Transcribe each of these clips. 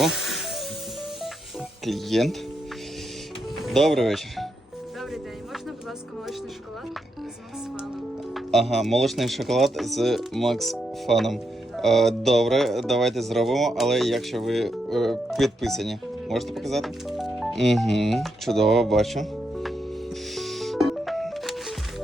О, клієнт. Добрий вечір. Добрий день. Можна, будь ласка, молочний шоколад з Максфаном? Ага, молочний шоколад з Макс Фаном. Е, добре, давайте зробимо, але якщо ви е, підписані, можете показати? Угу, чудово, бачу.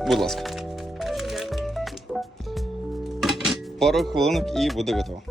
Будь ласка, пару хвилинок і буде готово.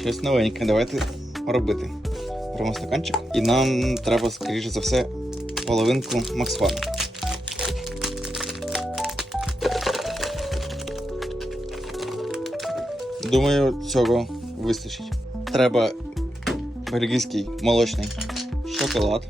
Щось новеньке, давайте робити. Беремо стаканчик, і нам треба, скоріше за все, половинку Макс Фану. Думаю, цього вистачить. Треба бельгійський молочний шоколад.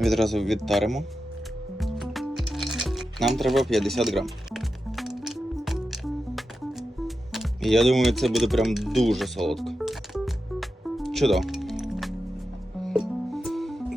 Відразу відтаримо. Нам треба 50 грам. Я думаю, це буде прям дуже солодко. Чудово.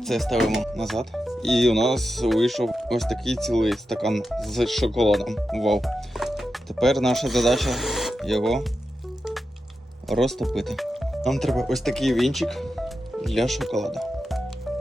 Це ставимо назад. І у нас вийшов ось такий цілий стакан з шоколадом. Вау. Тепер наша задача його розтопити. Нам треба ось такий вінчик для шоколаду,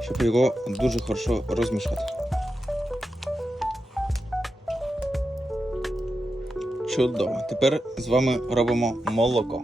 щоб його дуже хорошо розмішати. Чудово. Тепер з вами робимо молоко.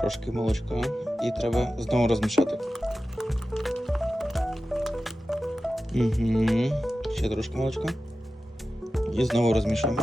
Трошки молочка і треба знову розмішати. Угу. Ще трошки молочка. І знову розмішуємо.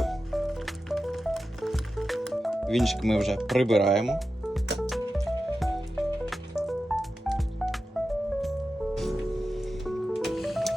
Вінчик ми вже прибираємо.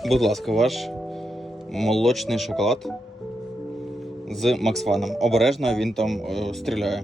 Будь ласка, ваш молочний шоколад з Максфаном. Обережно він там е, стріляє.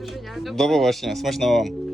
Дуже дякую. До побачення, смачного вам!